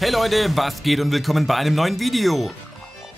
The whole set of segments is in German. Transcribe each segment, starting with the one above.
Hey Leute, was geht und willkommen bei einem neuen Video.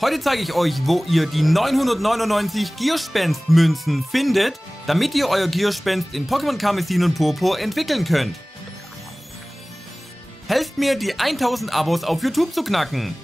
Heute zeige ich euch, wo ihr die 999 Gierspenst Münzen findet, damit ihr euer Gierspenst in Pokémon Karmesin und Purpur entwickeln könnt. Helft mir, die 1000 Abos auf YouTube zu knacken.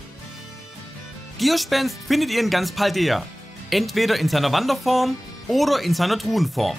Gierspenst findet ihr in ganz Paldea, entweder in seiner Wanderform oder in seiner Truhenform.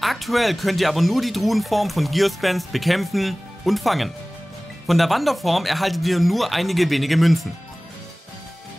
Aktuell könnt ihr aber nur die Truhenform von Gearspenst bekämpfen und fangen. Von der Wanderform erhaltet ihr nur einige wenige Münzen.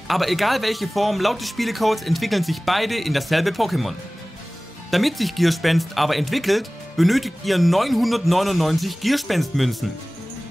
Aber egal welche Form, laut des Spielecodes entwickeln sich beide in dasselbe Pokémon. Damit sich Gearspenst aber entwickelt, benötigt ihr 999 Gearspenst-Münzen.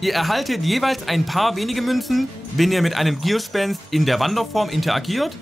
Ihr erhaltet jeweils ein paar wenige Münzen, wenn ihr mit einem Gearspenst in der Wanderform interagiert.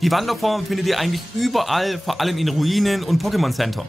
Die Wanderform findet ihr eigentlich überall, vor allem in Ruinen und Pokémon Center.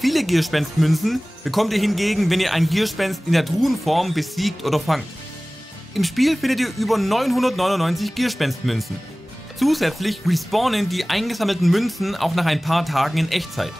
Viele Gierspenstmünzen bekommt ihr hingegen, wenn ihr ein Gierspenst in der Truhenform besiegt oder fangt. Im Spiel findet ihr über 999 Gierspenstmünzen. Zusätzlich respawnen die eingesammelten Münzen auch nach ein paar Tagen in Echtzeit.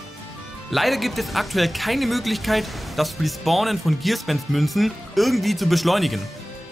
Leider gibt es aktuell keine Möglichkeit, das Respawnen von Gierspenstmünzen irgendwie zu beschleunigen.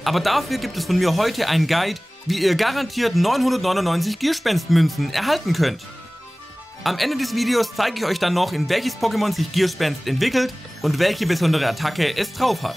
Aber dafür gibt es von mir heute einen Guide, wie ihr garantiert 999 Gierspenstmünzen erhalten könnt. Am Ende des Videos zeige ich euch dann noch, in welches Pokémon sich Gearspenst entwickelt und welche besondere Attacke es drauf hat.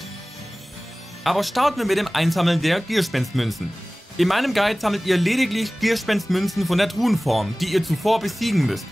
Aber starten wir mit dem Einsammeln der Gearspenst-Münzen. In meinem Guide sammelt ihr lediglich Gearspenst-Münzen von der Truhenform, die ihr zuvor besiegen müsst.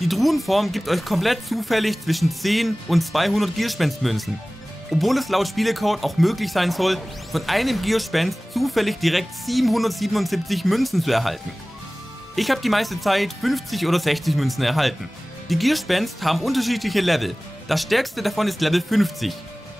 Die Truhenform gibt euch komplett zufällig zwischen 10 und 200 Gearspenst-Münzen. Obwohl es laut Spielecode auch möglich sein soll, von einem Gearspenst zufällig direkt 777 Münzen zu erhalten. Ich habe die meiste Zeit 50 oder 60 Münzen erhalten. Die Gearspenst haben unterschiedliche Level. Das stärkste davon ist Level 50.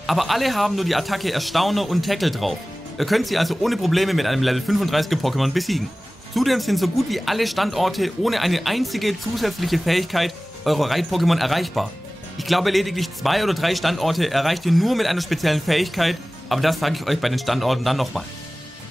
Aber alle haben nur die Attacke Erstauner und Tackle drauf. Ihr könnt sie also ohne Probleme mit einem Level 35er Pokémon besiegen. Zudem sind so gut wie alle Standorte ohne eine einzige zusätzliche Fähigkeit eurer Reit-Pokémon erreichbar. Ich glaube lediglich zwei oder drei Standorte erreicht ihr nur mit einer speziellen Fähigkeit, aber das sage ich euch bei den Standorten dann nochmal.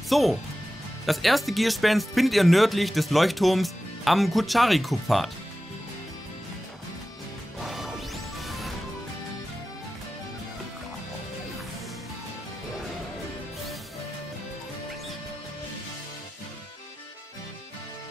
So, das erste Gierspenst findet ihr nördlich des Leuchtturms am Kuchari-Kupfad.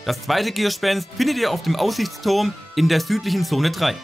Das zweite Gierspenst findet ihr auf dem Aussichtsturm in der südlichen Zone 3.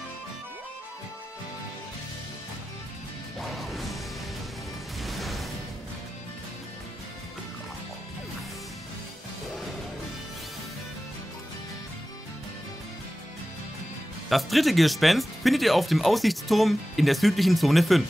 Das dritte Gespenst findet ihr auf dem Aussichtsturm in der südlichen Zone 5.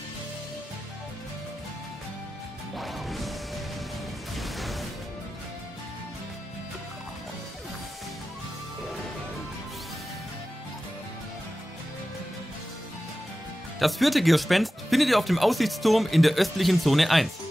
Das vierte Gespenst findet ihr auf dem Aussichtsturm in der östlichen Zone 1.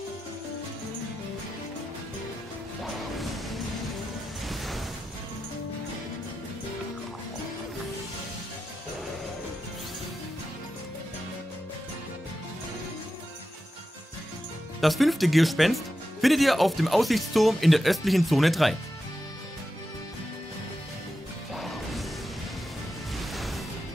Das fünfte Gespenst findet ihr auf dem Aussichtsturm in der östlichen Zone 3.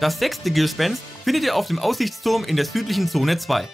Das sechste Gespenst findet ihr auf dem Aussichtsturm in der südlichen Zone 2.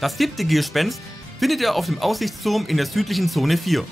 Das siebte Gespenst findet ihr auf dem Aussichtsturm in der südlichen Zone 4.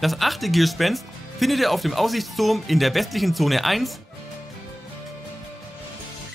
Das achte Gespenst findet ihr auf dem Aussichtsturm in der westlichen Zone 1.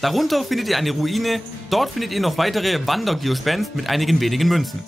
Darunter findet ihr eine Ruine, dort findet ihr noch weitere Wandergespenst mit einigen wenigen Münzen.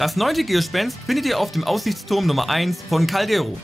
Das neunte Gespenst findet ihr auf dem Aussichtsturm Nummer 1 von Caldero.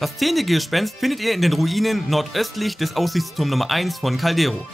Das zehnte Gespenst findet ihr in den Ruinen nordöstlich des Aussichtsturm Nummer 1 von Caldero.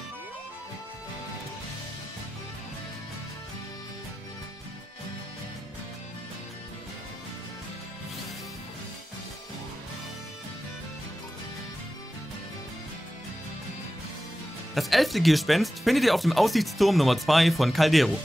Das 11. Gespenst findet ihr auf dem Aussichtsturm Nummer 2 von Caldero.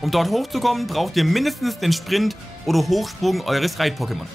Um dort hochzukommen, braucht ihr mindestens den Sprint oder Hochsprung eures Reit-Pokémon.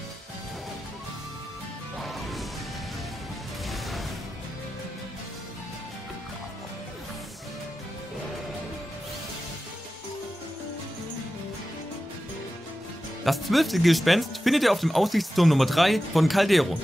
Das zwölfte Gespenst findet ihr auf dem Aussichtsturm Nummer 3 von Caldero.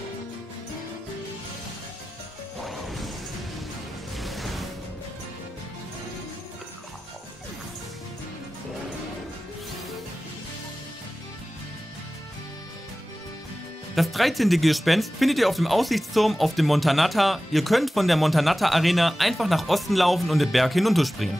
Das 13. Gespenst findet ihr auf dem Aussichtsturm auf dem Montanata. Ihr könnt von der Montanata Arena einfach nach Osten laufen und den Berg hinunterspringen.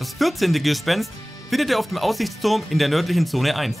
Das 14. Gespenst findet ihr auf dem Aussichtsturm in der nördlichen Zone 1.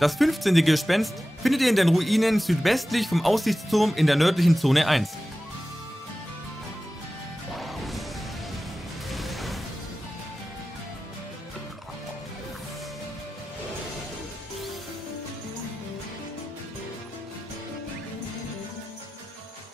Das 15. Gespenst findet ihr in den Ruinen südwestlich vom Aussichtsturm in der nördlichen Zone 1.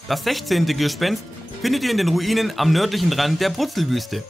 Das 16. Gespenst findet ihr in den Ruinen am nördlichen Rand der Brutzelwüste.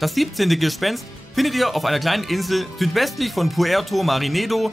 Das 17. Gespenst findet ihr auf einer kleinen Insel südwestlich von Puerto Marinedo.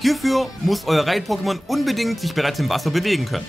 Hierfür muss euer Reit-Pokémon unbedingt sich bereits im Wasser bewegen können.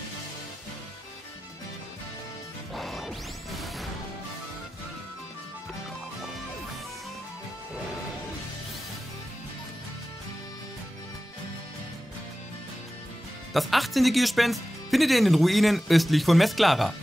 Das 18. Gespenst findet ihr in den Ruinen östlich von Mesclara.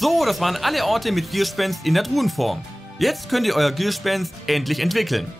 So, das waren alle Orte mit Gierspenst in der Truhenform. Jetzt könnt ihr euer Gierspenst endlich entwickeln.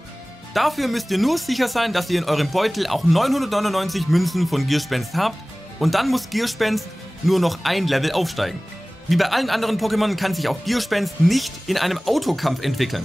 Dafür müsst ihr nur sicher sein, dass ihr in eurem Beutel auch 999 Münzen von Gierspenst habt und dann muss Gierspenst nur noch ein Level aufsteigen. Wie bei allen anderen Pokémon kann sich auch Gierspenst nicht in einem Autokampf entwickeln.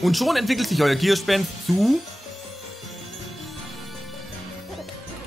Und schon entwickelt sich euer Gierspenst zu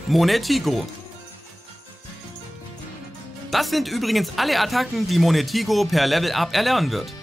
Monetigo. Das sind übrigens alle Attacken, die Monetigo per Level Up erlernen wird.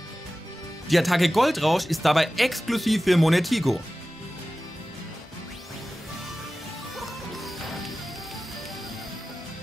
Die Attacke Goldrausch ist dabei exklusiv für Monetigo.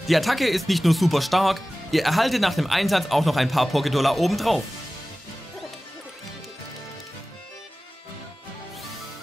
Die Attacke ist nicht nur super stark, ihr erhaltet nach dem Einsatz auch noch ein paar Pokédollar obendrauf.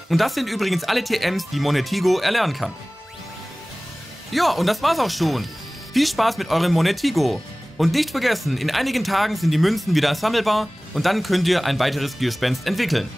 Und das sind übrigens alle TMs, die Monetigo erlernen kann. Ja, und das war's auch schon. Viel Spaß mit eurem Monetigo. Und nicht vergessen, in einigen Tagen sind die Münzen wieder sammelbar und dann könnt ihr ein weiteres Gespenst entwickeln.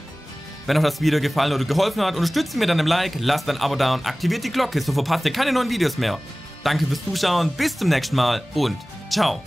Wenn euch das Video gefallen oder geholfen hat, unterstützt mir dann im Like, lasst ein Abo da und aktiviert die Glocke, so verpasst ihr keine neuen Videos mehr. Danke fürs Zuschauen, bis zum nächsten Mal und ciao.